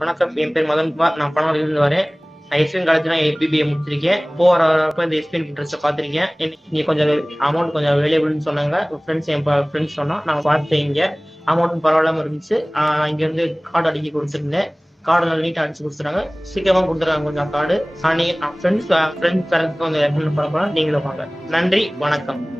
வணக்கம். என் பேர் மதன்குமார் நான் பணம் வரேன். நான் எஸ்பிஎன் காலேஜ் நான் பிபிஏ முடிச்சிருக்கேன். போகிற வரப்போ இந்த எஸ்பிஎன் இன்ட்ரெஸ்ட்டை பார்த்துருக்கேன். இங்கே கொஞ்சம் அமௌண்ட் கொஞ்சம் அவைலபிள்னு சொன்னாங்க. ஃப்ரெண்ட்ஸ் என் ஃப்ரெண்ட்ஸ் சொன்னோம். நான் பார்த்தேன் இங்கே. அமௌண்ட் பரவாயில்லாம இருந்துச்சு. ஆஹ் இங்கேருந்து கார்டு அடிக்க கொடுத்துருந்தேன். கார்டு நல்லா நீட்டாக அடிச்சு கொடுத்துறாங்க சீக்கிரமாக கொடுத்துறாங்க கொஞ்சம் கார்டு நீங்கள் ஃப்ரெண்ட்ஸ் ஃப்ரெண்ட்ஸ் பேரண்ட்ஸ்க்கு கொஞ்சம் ரெக்கமெண்ட் பண்ண போனால் நீங்களும் வாங்க. நன்றி. வணக்கம்.